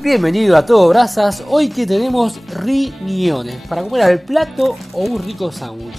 Bienvenido a Todo Brasas. Hoy que tenemos riñones para comer al plato o un rico sándwich.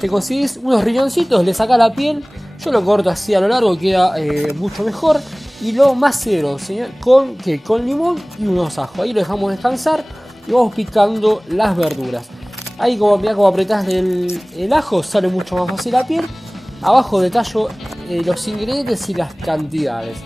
Te conseguís unos riñoncitos, le sacás la piel, yo lo corto así a lo largo, queda eh, mucho mejor. Y lo macero, señor, con, que con limón y unos ajos. Ahí lo dejamos descansar y vamos picando las verduras. Ahí como, mirá, como apretás el, el, ajo, sale mucho más fácil la piel. Abajo detallo eh, los ingredientes y las cantidades.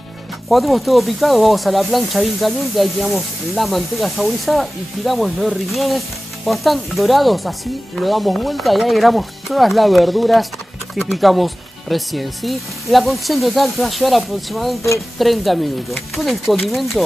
Cuando tenemos todo picado, vamos a la plancha bien caliente, ahí tiramos la manteca saborizada y tiramos los riñones. Cuando están dorados, así lo damos vuelta y agregamos todas las verduras que picamos recién. ¿sí? La cocción total te va a llevar aproximadamente 30 minutos. Con el condimento,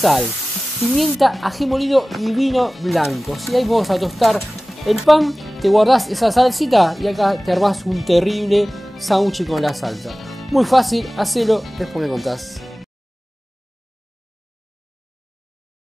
sal, pimienta, ají molido y vino blanco. ¿sí? Ahí vamos a tostar el pan, te guardás esa salsita y acá te armás un terrible sándwich con la salsa. Muy fácil, hacelo, después me contás.